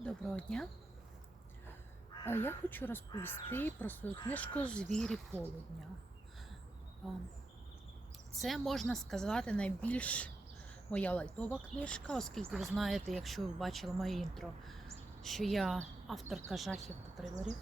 Доброго дня. Я хочу розповісти про свою книжку Звірі полудня. Це можна сказати найбільш моя лайтова книжка, оскільки ви знаєте, якщо ви бачили моє інтро, що я авторка жахів та трилерів.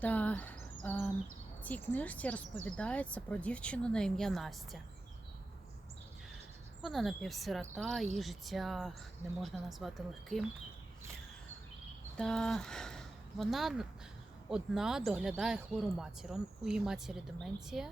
Та в цій книжці розповідається про дівчину на ім'я Настя. Вона напівсирота, її життя не можна назвати легким. Та вона одна доглядає хвору матір. У її матері деменція.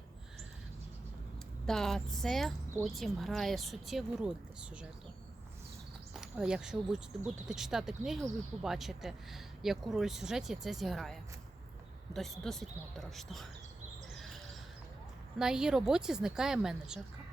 Та це потім грає суттєву роль для сюжету. Е, Якщо ви будете, читати книгу, ви побачите, яку роль в сюжеті це зіграє. Досить, досить моторошно. На її роботі зникає менеджерка.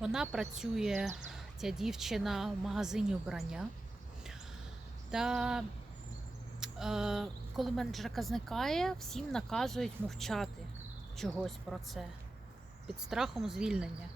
Вона працює, ця дівчина, в магазині вбрання. Та коли менеджерка зникає, всім наказують мовчати чогось про це під страхом звільнення.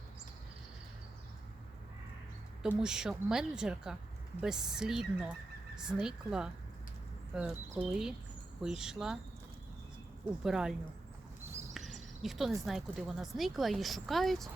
Тому що менеджерка безслідно зникла, е, коли вийшла у вбиральню. Ніхто не знає, куди вона зникла, її шукають.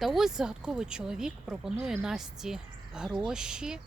Та ось загадковий чоловік пропонує Насті гроші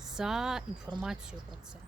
за інформацію про це.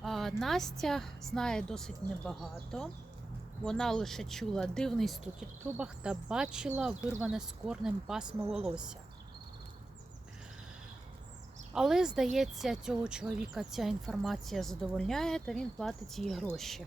А Настя знає досить небагато. Вона лише чула дивний стукіт в трубах та бачила вирване з корнем пасмо волосся. Але, здається, цього чоловіка ця інформація задовольняє, та він платить їй гроші.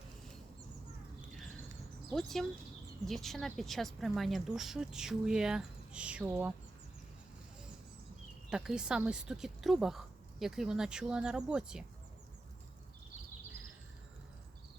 Потім дівчина під час приймання душу чує, що такий самий стукіт в трубах, який вона чула на роботі.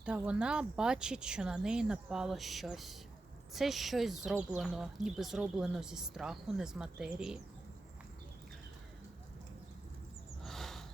Та вона бачить, що на неї напало щось. Це щось зроблено, ніби зроблено зі страху, не з матерії.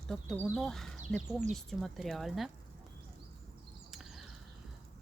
Тобто воно не повністю матеріальне.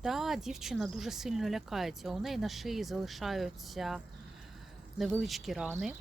Та дівчина дуже сильно лякається. У неї на шиї залишаються невеличкі рани.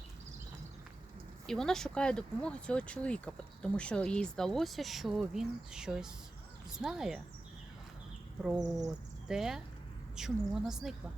І вона шукає допомоги цього чоловіка, тому що їй здалося, що він щось знає про те, чому вона зникла.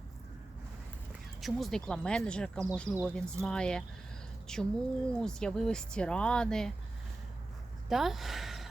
Чому зникла менеджерка, можливо, він знає, чому з'явились ці рани. Та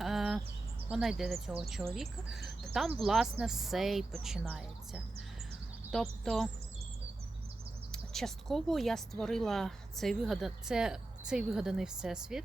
е, вона йде до цього чоловіка, там, власне, все і починається. Тобто, частково я створила цей, вигада... це, цей вигаданий всесвіт.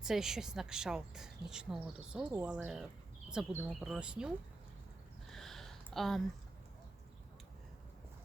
Це щось на кшалт нічного дозору, але забудемо про росню.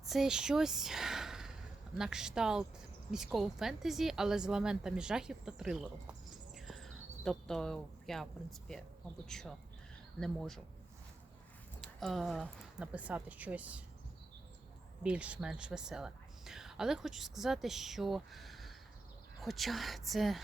Це щось на кшталт міського фентезі, але з елементами жахів та трилеру. Тобто я, в принципі, мабуть, що не можу е, написати щось більш-менш веселе. Але хочу сказати, що, хоча це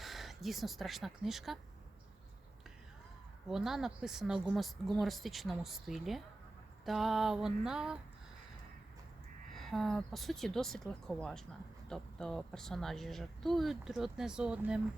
дійсно страшна книжка, вона написана в гумористичному стилі, та вона, е, по суті, досить легковажна. Тобто персонажі жартують одне з одним.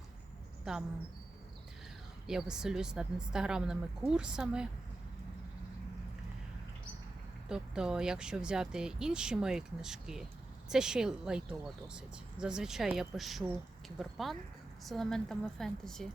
Там я веселюсь над інстаграмними курсами. Тобто, якщо взяти інші мої книжки, це ще й лайтово досить. Зазвичай я пишу кіберпанк з елементами фентезі,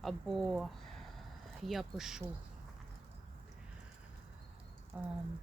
або я пишу ем,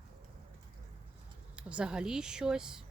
взагалі щось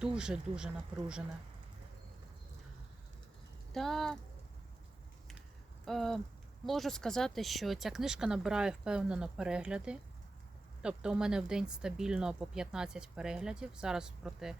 дуже-дуже напружене. Та можу сказати, що ця книжка набирає впевнено перегляди. Тобто у мене в день стабільно по 15 переглядів. Зараз проте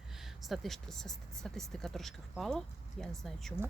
статистика трошки впала. Я не знаю чому.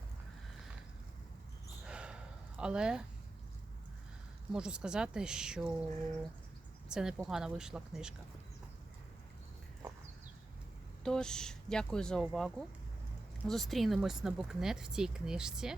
Але можу сказати, що це непогана вийшла книжка. Тож, дякую за увагу. Зустрінемось на Букнет в цій книжці.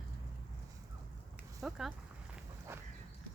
Пока!